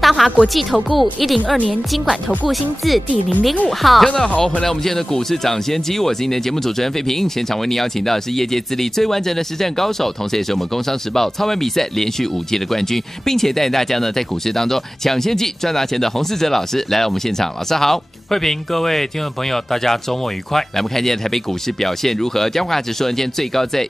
大华国际投顾一零二年金管投顾新字第零零五号，大家好，回来我们今天的股市涨先机，我是今天的节目主持人费平。现场为您邀请到的是业界资历最完整的实战高手，同时也是我们工商时报操盘比赛连续五届的冠军，并且带领大家呢在股市当中抢先机赚大钱的洪世哲老师来到我们现场，老师好，费平，各位听众朋友，大家周末愉快。来，我们看见台北股市表现如何？加华指数今天最高在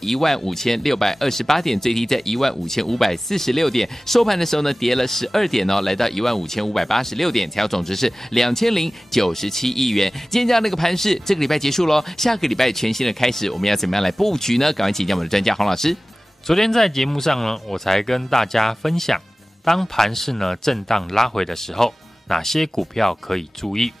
一万五千六百二十八点，最低在一万五千五百四十六点，收盘的时候呢跌了十二点哦，来到一万五千五百。八十六点，成交总值是两千零九十七亿元。今天这样的一个盘势，这个礼拜结束喽，下个礼拜全新的开始，我们要怎么样来布局呢？赶快请教我们的专家黄老师。昨天在节目上呢，我才跟大家分享，当盘势呢震荡拉回的时候，哪些股票可以注意？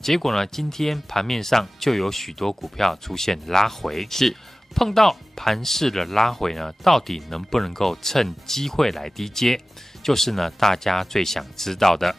结果呢，今天盘面上就有许多股票出现拉回，是碰到盘势的拉回呢，到底能不能够趁机会来低接？就是呢，大家最想知道的。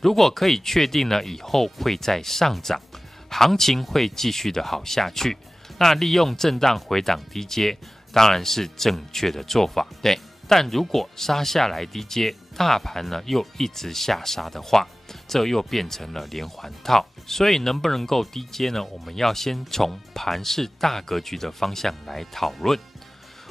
如果可以确定呢，以后会再上涨，行情会继续的好下去，那利用震荡回档低阶，当然是正确的做法。对，但如果杀下来低阶，大盘呢又一直下杀的话，这又变成了连环套。所以能不能够低阶呢？我们要先从盘势大格局的方向来讨论。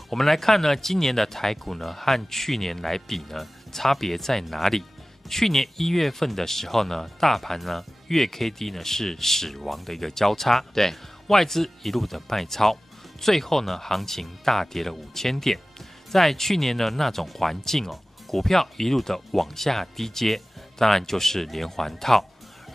我们来看呢，今年的台股呢和去年来比呢，差别在哪里？去年一月份的时候呢，大盘呢月 K D 呢是死亡的一个交叉，对，外资一路的卖超，最后呢行情大跌了五千点。在去年的那种环境哦，股票一路的往下低接，当然就是连环套。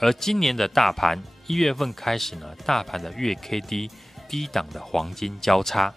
而今年的大盘一月份开始呢，大盘的月 K D 低档的黄金交叉，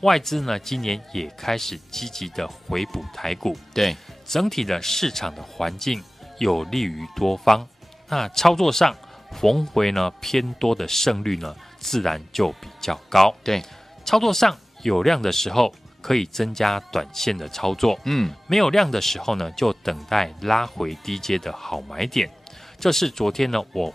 外资呢今年也开始积极的回补台股，对。整体的市场的环境有利于多方，那操作上逢回呢偏多的胜率呢自然就比较高。对，操作上有量的时候可以增加短线的操作，嗯，没有量的时候呢就等待拉回低阶的好买点。这是昨天呢我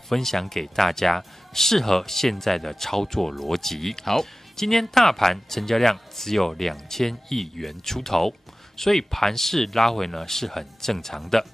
分享给大家适合现在的操作逻辑。好，今天大盘成交量只有两千亿元出头。所以盘势拉回呢是很正常的。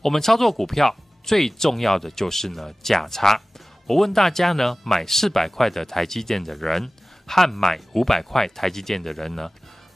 我们操作股票最重要的就是呢价差。我问大家呢，买四百块的台积电的人和买五百块台积电的人呢，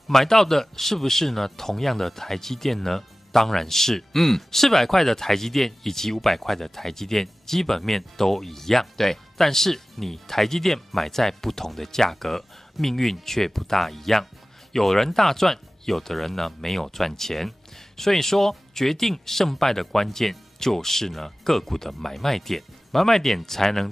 买到的是不是呢同样的台积电呢？当然是。嗯，四百块的台积电以及五百块的台积电基本面都一样。对，但是你台积电买在不同的价格，命运却不大一样。有人大赚。有的人呢没有赚钱，所以说决定胜败的关键就是呢个股的买卖点，买卖点才能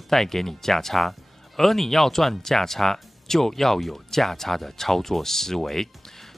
带给你价差，而你要赚价差就要有价差的操作思维。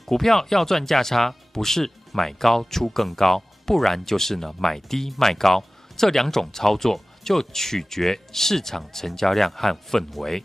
股票要赚价差，不是买高出更高，不然就是呢买低卖高，这两种操作就取决市场成交量和氛围。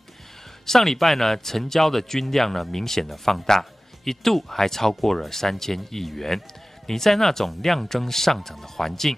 上礼拜呢成交的均量呢明显的放大。一度还超过了三千亿元，你在那种量增上涨的环境，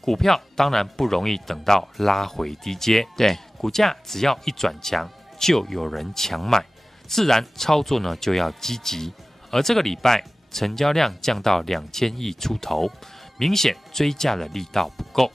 股票当然不容易等到拉回低阶。对，股价只要一转强，就有人强买，自然操作呢就要积极。而这个礼拜成交量降到两千亿出头，明显追价的力道不够，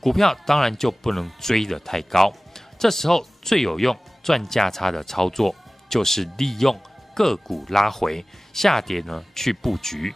股票当然就不能追得太高。这时候最有用赚价差的操作，就是利用。个股拉回下跌呢，去布局。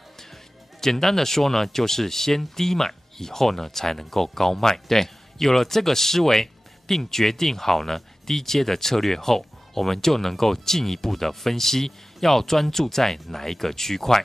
简单的说呢，就是先低买，以后呢才能够高卖。对，有了这个思维，并决定好呢低阶的策略后，我们就能够进一步的分析，要专注在哪一个区块。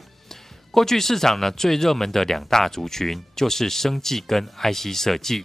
过去市场呢最热门的两大族群就是生技跟 IC 设计，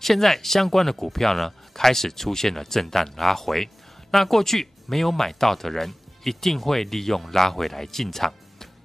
现在相关的股票呢开始出现了震荡拉回。那过去没有买到的人，一定会利用拉回来进场。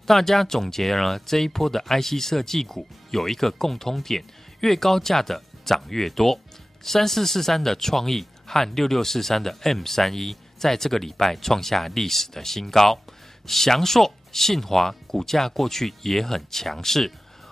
大家总结呢，这一波的 IC 设计股有一个共通点，越高价的涨越多。三四四三的创意和六六四三的 M 三一，在这个礼拜创下历史的新高。祥硕、信华股价过去也很强势，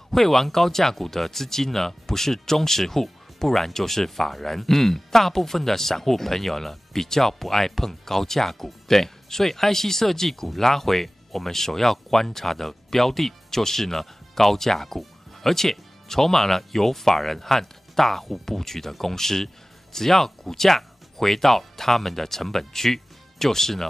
会玩高价股的资金呢，不是忠实户，不然就是法人。嗯，大部分的散户朋友呢，比较不爱碰高价股。对，所以 IC 设计股拉回，我们首要观察的标的就是呢高价股，而且筹码呢有法人和大户布局的公司，只要股价回到他们的成本区，就是呢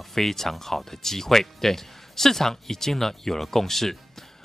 非常好的机会。对，市场已经呢有了共识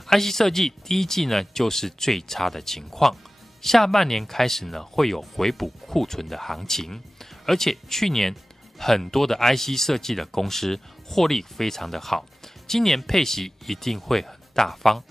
，IC 设计第一季呢就是最差的情况，下半年开始呢会有回补库存的行情，而且去年很多的 IC 设计的公司获利非常的好，今年配息一定会很大方，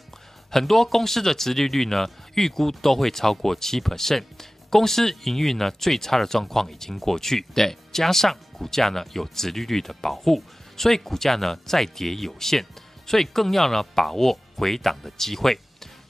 很多公司的殖利率呢预估都会超过七 percent。公司营运呢最差的状况已经过去，对，加上股价呢有殖利率的保护，所以股价呢再跌有限，所以更要呢把握回档的机会。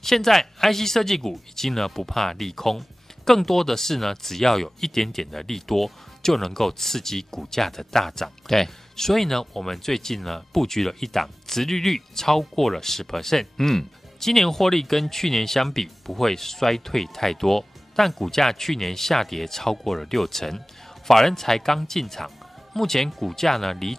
现在 IC 设计股已经呢不怕利空，更多的是呢只要有一点点的利多，就能够刺激股价的大涨。对，所以呢我们最近呢布局了一档殖利率超过了十 percent，嗯，今年获利跟去年相比不会衰退太多。但股价去年下跌超过了六成，法人才刚进场，目前股价呢离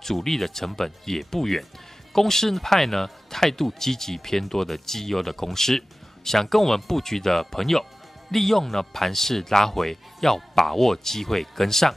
主力的成本也不远。公司派呢态度积极偏多的绩优的公司，想跟我们布局的朋友，利用呢盘势拉回，要把握机会跟上。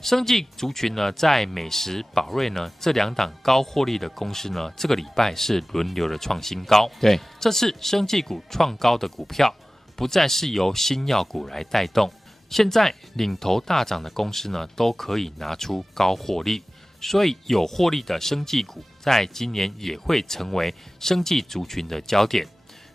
生技族群呢，在美食宝瑞呢这两档高获利的公司呢，这个礼拜是轮流的创新高。对，这次生技股创高的股票。不再是由新药股来带动，现在领头大涨的公司呢，都可以拿出高获利，所以有获利的生技股，在今年也会成为生技族群的焦点。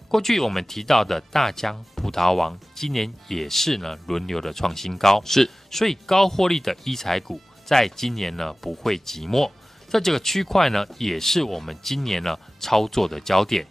过去我们提到的大疆葡萄王，今年也是呢轮流的创新高，是，所以高获利的医材股，在今年呢不会寂寞。这几个区块呢，也是我们今年呢操作的焦点，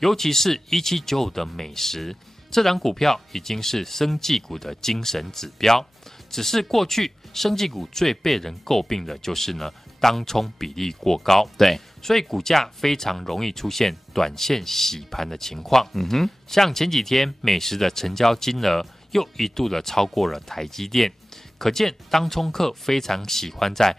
尤其是一七九五的美时。这档股票已经是生技股的精神指标，只是过去生技股最被人诟病的就是呢，当冲比例过高，对，所以股价非常容易出现短线洗盘的情况。嗯哼，像前几天美食的成交金额又一度的超过了台积电，可见当冲客非常喜欢在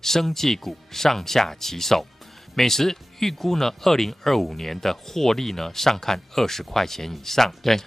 生技股上下其手。美食预估呢，二零二五年的获利呢，上看二十块钱以上。对。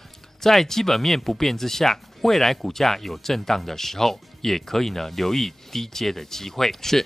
在基本面不变之下，未来股价有震荡的时候，也可以呢留意低阶的机会。是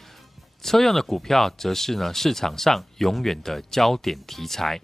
车用的股票，则是呢市场上永远的焦点题材。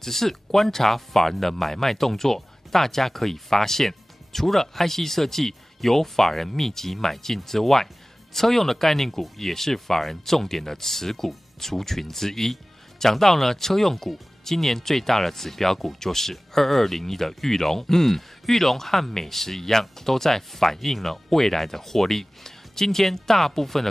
只是观察法人的买卖动作，大家可以发现，除了 IC 设计有法人密集买进之外，车用的概念股也是法人重点的持股族群之一。讲到呢车用股。今年最大的指标股就是二二零一的玉龙，嗯，玉龙和美食一样，都在反映了未来的获利。今天大部分的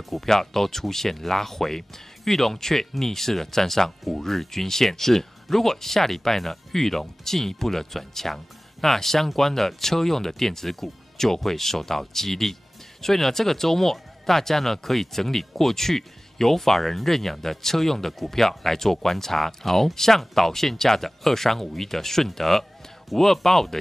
股票都出现拉回，玉龙却逆势的站上五日均线。是，如果下礼拜呢，玉龙进一步的转强，那相关的车用的电子股就会受到激励。所以呢，这个周末大家呢可以整理过去。有法人认养的车用的股票来做观察，好。像导线价的二三五一的顺德，五二八五的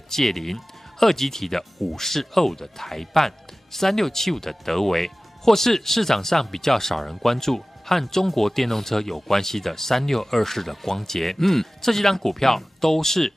界林，二级体的五四二五的台半，三六七五的德维，或是市场上比较少人关注和中国电动车有关系的三六二四的光頡，嗯，这几张股票都是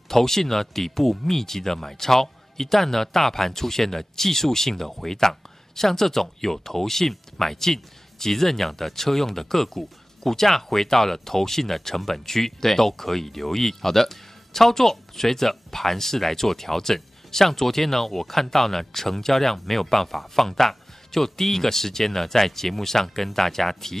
投信呢底部密集的买超，一旦呢大盘出现了技术性的回档，像这种有投信买进。及认养的车用的个股，股价回到了投信的成本区，对，都可以留意。好的，操作随着盘势来做调整。像昨天呢，我看到呢成交量没有办法放大，就第一个时间呢，在节目上跟大家提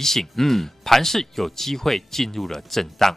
醒，嗯，盘势有机会进入了震荡。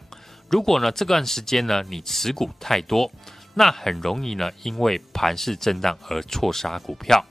如果呢这段时间呢你持股太多，那很容易呢因为盘势震荡而错杀股票。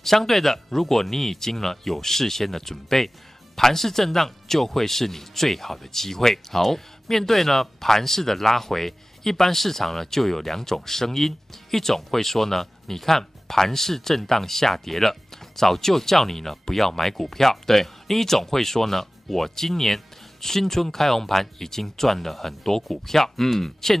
相对的，如果你已经呢有事先的准备，盘势震荡就会是你最好的机会。好，面对呢盘势的拉回，一般市场呢就有两种声音，一种会说呢，你看盘势震荡下跌了，早就叫你呢不要买股票。对，另一种会说呢，我今年新春开红盘已经赚了很多股票，嗯，现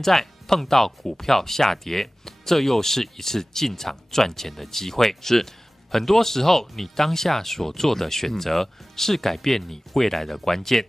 在碰到股票下跌，这又是一次进场赚钱的机会。是，很多时候你当下所做的选择是改变你未来的关键。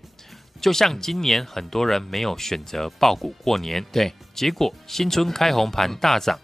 就像今年很多人没有选择爆股过年，对，结果新春开红盘大涨，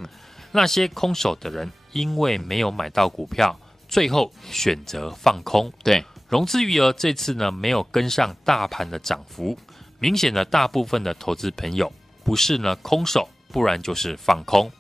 那些空手的人因为没有买到股票，最后选择放空，对，融资余额这次呢没有跟上大盘的涨幅，明显的大部分的投资朋友不是呢空手，不然就是放空，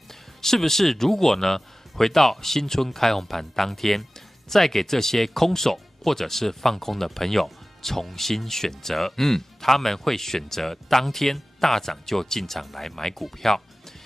是不是？如果呢回到新春开红盘当天，再给这些空手或者是放空的朋友。重新选择，嗯，他们会选择当天大涨就进场来买股票，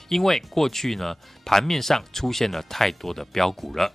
因为过去呢盘面上出现了太多的标股了。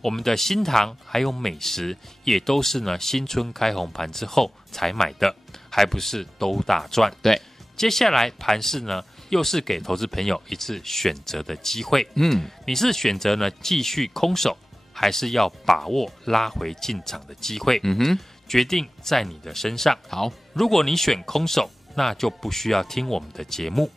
我们的新塘还有美食也都是呢新春开红盘之后才买的，还不是都大赚？对，接下来盘势呢又是给投资朋友一次选择的机会，嗯，你是选择呢继续空手，还是要把握拉回进场的机会？嗯哼。决定在你的身上。好，如果你选空手，那就不需要听我们的节目。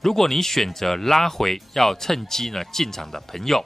如果你选择拉回，要趁机呢进场的朋友，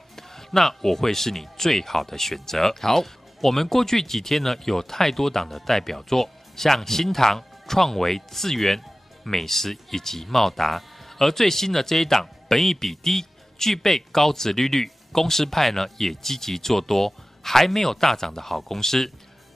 那我会是你最好的选择。好，我们过去几天呢有太多档的代表作，像新唐、创维、智源、美食以及茂达，而最新的这一档，本益比低，具备高值利率，公司派呢也积极做多，还没有大涨的好公司。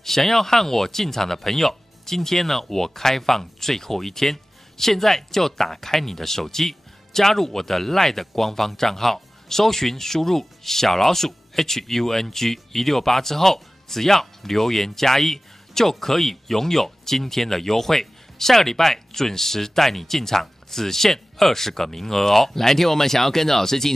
想要和我进场的朋友，今天呢，我开放最后一天，现在就打开你的手机，加入我的 LINE 的官方账号，搜寻输入小老鼠 H U N G 一六八之后，只要留言加一，就可以拥有今天的优惠。下个礼拜准时带你进场，只限。二十个名额哦！来，听我们想要跟着老师进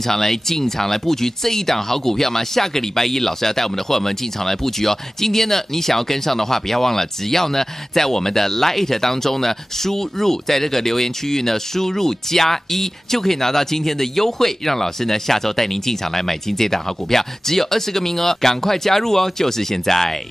场来进场来布局这一档好股票吗？下个礼拜一，老师要带我们的伙伴们进场来布局哦。今天呢，你想要跟上的话，不要忘了，只要呢在我们的 Light 当中呢输入在这个留言区域呢输入加一，就可以拿到今天的优惠，让老师呢下周带您进场来买进这档好股票，只有二十个名额，赶快加入哦！就是现在。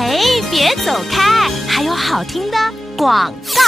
嘿，别走开，还有好听的广告。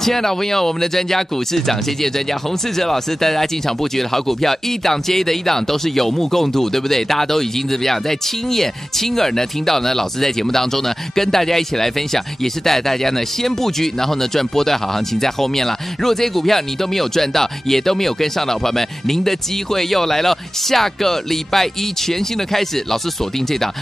亲爱的朋友，我们的专家股市涨谢谢专家洪世哲老师带大家进场布局的好股票，一档接一的一档都是有目共睹，对不对？大家都已经怎么样，在亲眼亲耳呢听到呢？老师在节目当中呢，跟大家一起来分享，也是带着大家呢先布局，然后呢赚波段好行情在后面了。如果这些股票你都没有赚到，也都没有跟上的朋友们，您的机会又来了。下个礼拜一全新的开始，老师锁定这档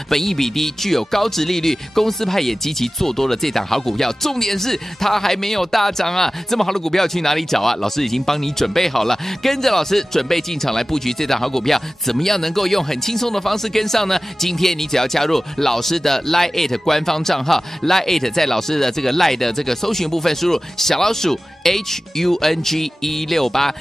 本益比低、具有高值利率、公司派也积极做多的这档好股票，重点是它还没有大涨啊！这么好的股票去哪里找啊？老师已经帮你准备好了，跟着老师准备进场来布局这档好股票，怎么样能够用很轻松的方式跟上呢？今天你只要加入老师的 Line@ 官方账号 Line@ 在老师的这个 Line 的这个搜寻部分输入小老鼠 H U N G 一六八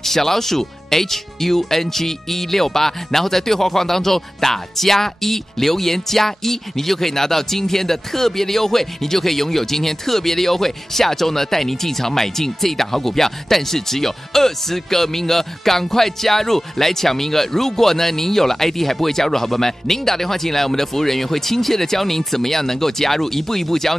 小老鼠。H U N G 一六八，然后在对话框当中打加一，留言加一，你就可以拿到今天的特别的优惠，你就可以拥有今天特别的优惠。下周呢，带您进场买进这一档好股票，但是只有二十个名额，赶快加入来抢名额。如果呢您有了 ID 还不会加入，好朋友们，您打电话进来，我们的服务人员会亲切的教您怎么样能够加入，一步一步教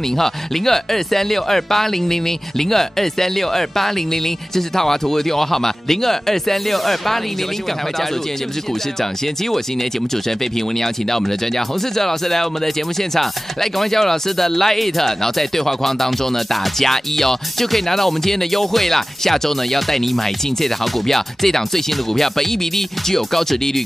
您哈。零二二三六二八零零零零二二三六二八零零零，这是套娃图的电话号码，零二二三六。二八零零零，赶快加入！今天节目是股市涨先机，我是今天的节目主持人费平，为您邀请到我们的专家洪世哲老师来我们的节目现场，来赶快加入老师的 Line，然后在对话框当中呢打加一哦，就可以拿到我们今天的优惠啦。下周呢要带你买进这档好股票，这档最新的股票，本益比低，具有高值利率，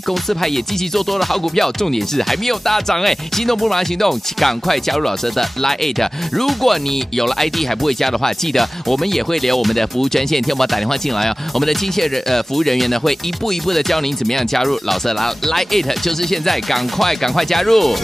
公司派也积极做多的好股票，重点是还没有大涨哎，心动不如马上行动，赶快加入老师的 Line。如果你有了 ID 还不会加的话，记得我们也会留我们的服务专线，听我们打电话进来哦，我们的亲切人呃服务人员会一步一步的教您怎么样加入老色狼 Like It，就是现在，赶快赶快加入！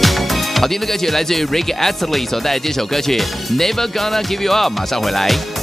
好听的歌曲来自于 Rick Astley 所带来这首歌曲 Never Gonna Give You Up，马上回来。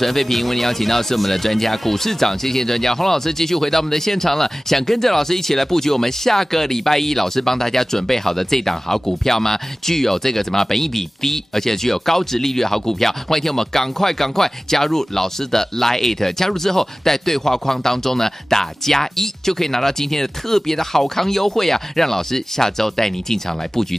主持人费平，为您邀请到是我们的专家股市涨跌线专家洪老师，继续回到我们的现场了。想跟着老师一起来布局我们下个礼拜一老师帮大家准备好的这档好股票吗？具有这个怎么？本益比低，而且具有高值利率好股票，欢迎听我们赶快赶快加入老师的 Line，It，加入之后在对话框当中呢打加一，就可以拿到今天的特别的好康优惠啊！让老师下周带您进场来布局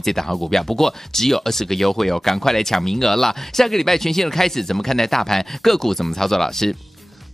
这档好股票，不过只有二十个优惠哦，赶快来抢名额啦！下个礼拜全新的开始，怎么看待大盘个股怎么操作？老师，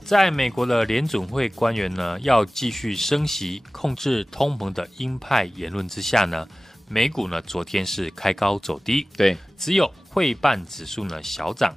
在美国的联准会官员呢要继续升息、控制通膨的鹰派言论之下呢，美股呢昨天是开高走低，对，只有汇办指数呢小涨。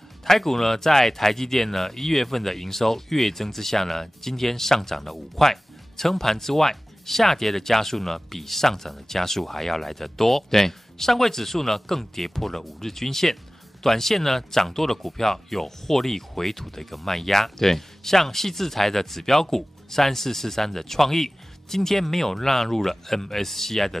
台股呢在台积电呢一月份的营收月增之下呢，今天上涨了五块，撑盘之外，下跌的加速呢比上涨的加速还要来得多。对，上柜指数呢更跌破了五日均线。短线呢，涨多的股票有获利回吐的一个卖压。对，像矽智财的指标股三四四三的创意，今天没有纳入了 MSCI 的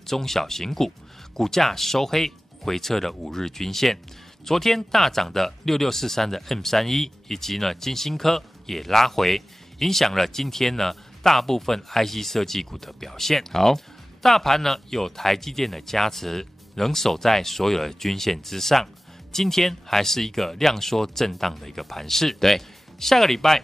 中小型股，股价收黑，回撤了五日均线。昨天大涨的六六四三的 M 三一以及呢金星科也拉回，影响了今天呢大部分 IC 设计股的表现。好，大盘呢有台积电的加持，能守在所有的均线之上。今天还是一个量缩震荡的一个盘势。对，下个礼拜，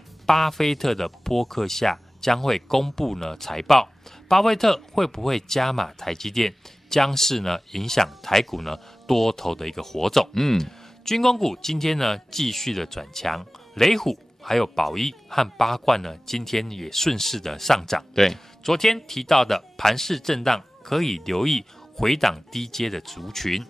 巴菲特的播客下将会公布呢财报，巴菲特会不会加码台积电，将是呢影响台股呢多头的一个火种。嗯，军工股今天呢继续的转强，雷虎还有宝一和八冠呢今天也顺势的上涨。对，昨天提到的盘势震荡，可以留意回档低阶的族群，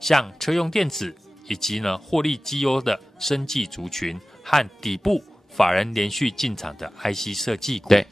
像车用电子。以及呢，获利绩优的生技族群和底部法人连续进场的 IC 设计股。对，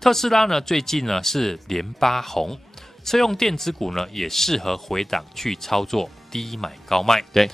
特斯拉呢，最近呢是连八红，车用电子股呢也适合回档去操作低买高卖。对，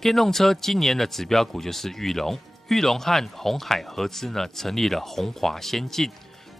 电动车今年的指标股就是裕隆，裕隆和鸿海合资呢成立了鸿华先进，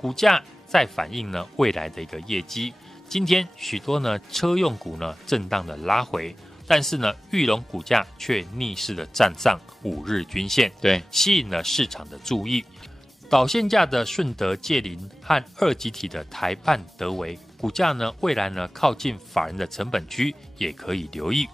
股价在反映呢未来的一个业绩。今天许多呢车用股呢震荡的拉回。但是呢，玉龙股价却逆势的站上五日均线，对，吸引了市场的注意。导线价的顺德借林和二级体的台半德维股价呢，未来呢靠近法人的成本区，也可以留意。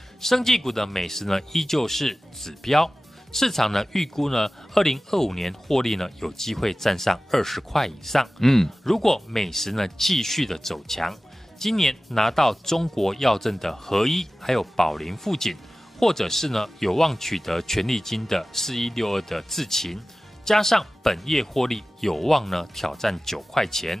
生技股的美食呢，依旧是指标，市场呢预估呢，二零二五年获利呢有机会站上二十块以上。嗯，如果美食呢继续的走强。今年拿到中国药证的合一，还有宝林富锦，或者是呢有望取得权利金的四一六二的智勤，加上本业获利有望呢挑战九块钱，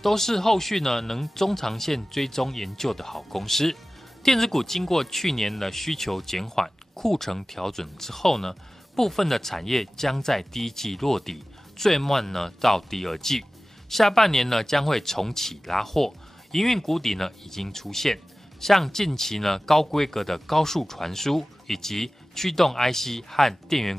都是后续呢能中长线追踪研究的好公司。电子股经过去年的需求减缓、库存调整之后呢，部分的产业将在第一季落底，最慢呢到第二季，下半年呢将会重启拉货。营运谷底呢已经出现，像近期呢高规格的高速传输以及驱动 IC 和电源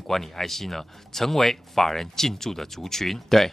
管理 IC 呢，成为法人进驻的族群。对，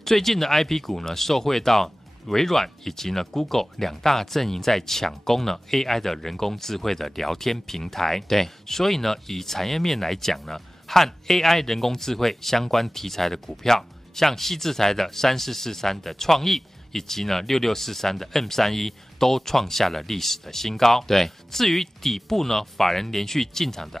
最近的 IP 股呢，受惠到微软以及呢 Google 两大阵营在抢攻呢 AI 的人工智慧的聊天平台。对，所以呢，以产业面来讲呢，和 AI 人工智慧相关题材的股票，像矽智财的三四四三的创意。以及呢，六六四三的 M 三一都创下了历史的新高。对，至于底部呢，法人连续进场的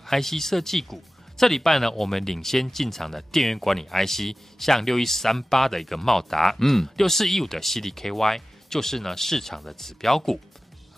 IC 设计股，这礼拜呢，我们领先进场的电源管理 IC，像六一三八的一个茂达，嗯，六四一五的 CDKY，就是呢市场的指标股。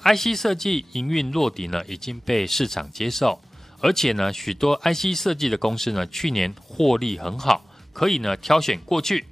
IC 设计营运落底呢，已经被市场接受，而且呢，许多 IC 设计的公司呢，去年获利很好，可以呢挑选过去。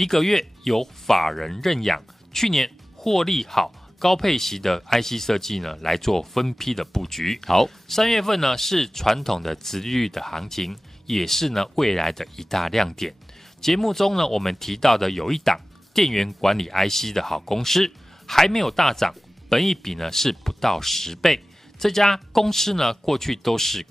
一个月由法人认养，去年获利好、高配息的 IC 设计呢，来做分批的布局。好，三月份呢是传统的殖利率的行情，也是呢未来的一大亮点。节目中呢，我们提到的有一档电源管理 IC 的好公司，还没有大涨，本益比呢是不到十倍。这家公司呢过去都是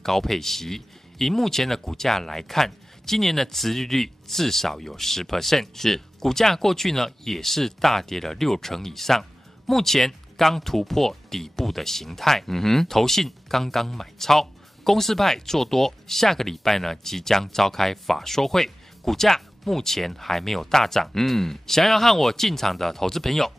高配息，以目前的股价来看。今年的殖利率至少有十 percent，是。股价过去呢也是大跌了六成以上，目前刚突破底部的形态，嗯哼，投信刚刚买超，公司派做多，下个礼拜呢即将召开法说会，股价目前还没有大涨。嗯，想要和我进场的投资朋友，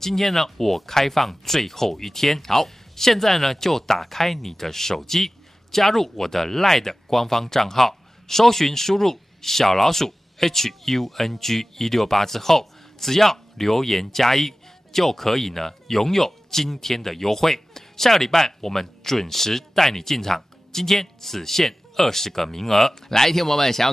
今天呢我开放最后一天，好，现在呢就打开你的手机，加入我的 LINE 的官方账号，搜寻输入小老鼠 H U N G 一六八之后，只要留言加一，就可以呢拥有今天的优惠。下个礼拜我们准时带你进场，今天只限二十个名额，来，听友们想要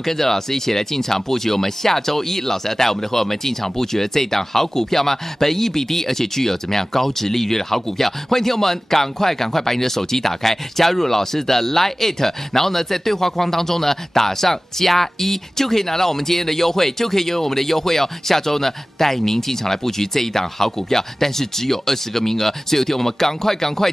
跟着老师一起来进场布局，我们下周一老师要带我们的伙伴们进场布局的这档好股票吗？本益比低，而且具有怎么样高值利率的好股票，欢迎听友们赶快赶快把你的手机打开，加入老师的 Line It，然后呢，在对话框当中呢打上加一，就可以拿到我们今天的优惠，就可以拥有我们的优惠哦。下周呢带您进场来布局这一档好股票，但是只有二十个名额，所以有听我们赶快赶快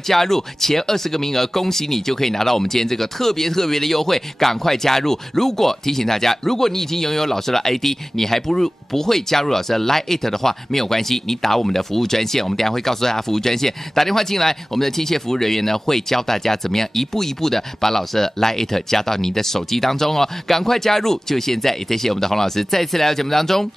加入前二十个名额，恭喜你就可以拿到我们今天这个特别特别的优惠。会赶快加入。如果提醒大家，如果你已经拥有老师的 ID，你还不如不会加入老师的 Line It 的话，没有关系，你打我们的服务专线，我们等下会告诉大家服务专线，打电话进来，我们的亲切服务人员呢会教大家怎么样一步一步的把老师的 Line It 加到您的手机当中哦。赶快加入，就现在！也谢谢我们的洪老师再次来到节目当中，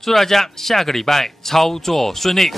祝大家下个礼拜操作顺利。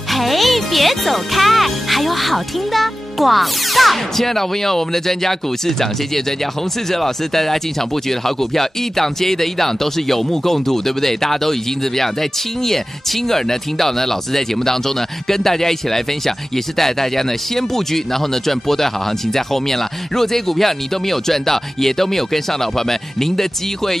嘿，别走开，还有好听的。广告，亲爱的老朋友，我们的专家股市涨先机专家洪世哲老师带大家进场布局的好股票，一档接一的一档都是有目共睹，对不对？大家都已经怎么样，在亲眼亲耳呢听到呢？老师在节目当中呢，跟大家一起来分享，也是带着大家呢先布局，然后呢赚波段好行情在后面啦。如果这些股票你都没有赚到，也都没有跟上的朋友们，您的机会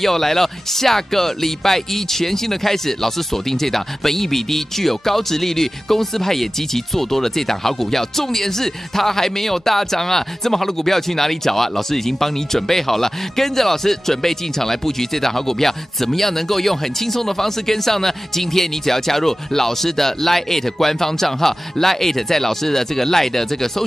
又来了。下个礼拜一全新的开始，老师锁定这档本益比低、具有高值利率、公司派也积极做多的这档好股票，重点是它。还没有大涨啊！这么好的股票去哪里找啊？老师已经帮你准备好了，跟着老师准备进场来布局这档好股票，怎么样能够用很轻松的方式跟上呢？今天你只要加入老师的 Line It 官方账号 Line It，在老师的这个 Lie 的这个搜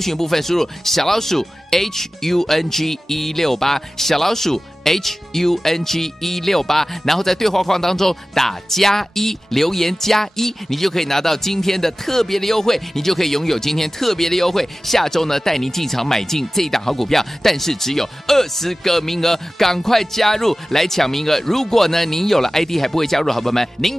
寻部分输入小老鼠 H U N G 一六八小老鼠。H U N G 一六八，然后在对话框当中打加一，留言加一，你就可以拿到今天的特别的优惠，你就可以拥有今天特别的优惠。下周呢，带您进场买进这一档好股票，但是只有二十个名额，赶快加入来抢名额。如果呢您有了 ID 还不会加入，好朋友们，您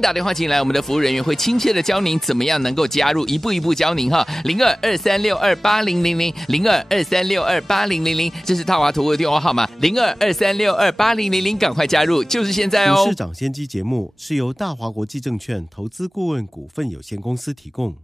打电话进来，我们的服务人员会亲切的教您怎么样能够加入，一步一步教您哈。零二二三六二八零零零零二二三六二八零零零，这是套娃图的电话号码，零二二三六。二八零零零，赶快加入，就是现在哦！股市涨先机节目是由大华国际证券投资顾问股份有限公司提供，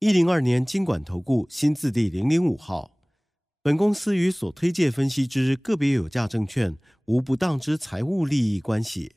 一零二年经管投顾新字第零零五号。本公司与所推介分析之个别有价证券无不当之财务利益关系。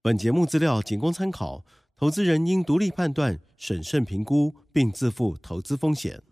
本节目资料仅供参考，投资人应独立判断、审慎评估，并自负投资风险。